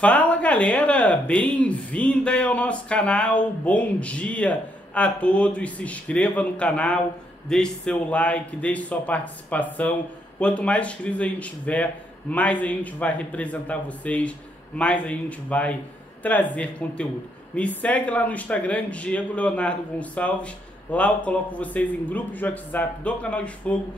Fala galera, bem-vinda ao nosso canal, bom dia a todos, se inscreva no canal, deixe seu like, deixe sua participação, quanto mais inscritos a gente tiver, mais a gente vai representar vocês, mais a gente vai trazer conteúdo. Me segue lá no Instagram, Diego Leonardo Gonçalves, lá eu coloco vocês em grupos de WhatsApp do Canal de Fogo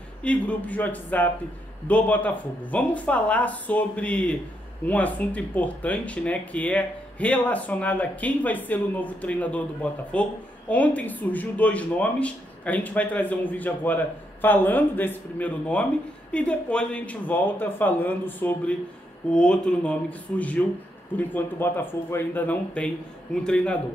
e grupos de WhatsApp do Botafogo. Vamos falar sobre um assunto importante, né, que é relacionado a quem vai ser o novo treinador do Botafogo. Ontem surgiu dois nomes, a gente vai trazer um vídeo agora falando desse primeiro nome e depois a gente volta falando sobre o outro nome que surgiu. Por enquanto o Botafogo ainda não tem um treinador.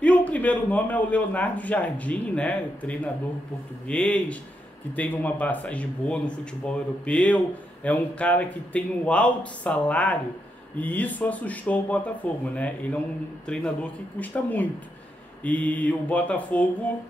E o primeiro nome é o Leonardo Jardim, né, treinador português, que teve uma passagem boa no futebol europeu, é um cara que tem um alto salário e isso assustou o Botafogo, né? Ele é um treinador que custa muito. E o Botafogo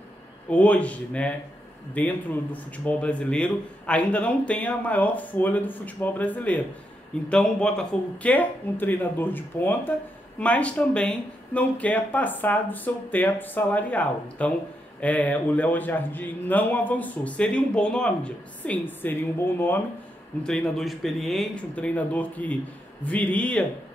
hoje, né, dentro do futebol brasileiro, ainda não tem a maior folha do futebol brasileiro. Então o Botafogo quer um treinador de ponta, mas também não quer passar do seu teto salarial. Então é, o Léo Jardim não avançou. Seria um bom nome, Diego? Sim, seria um bom nome. Um treinador experiente, um treinador que viria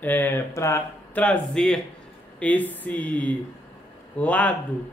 é, para trazer esse lado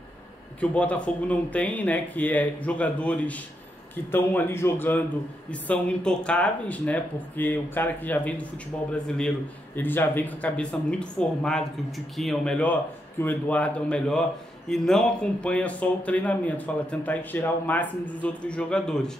que o Botafogo não tem, né? Que é jogadores que estão ali jogando e são intocáveis, né? Porque o cara que já vem do futebol brasileiro, ele já vem com a cabeça muito formada que o Tiquinho é o melhor, que o Eduardo é o melhor e não acompanha só o treinamento, fala tentar tirar o máximo dos outros jogadores.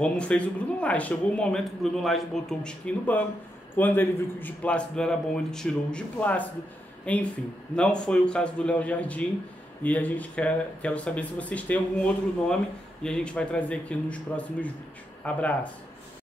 Como fez o Bruno Lage. Chegou o um momento que o Bruno Lage botou o Tiquinho no banco. Quando ele viu que o de Plácido era bom, ele tirou o de Plácido. Enfim, não foi o caso do Léo Jardim. E a gente quer quero saber se vocês têm algum outro nome e a gente vai trazer aqui nos próximos vídeos. Abraço!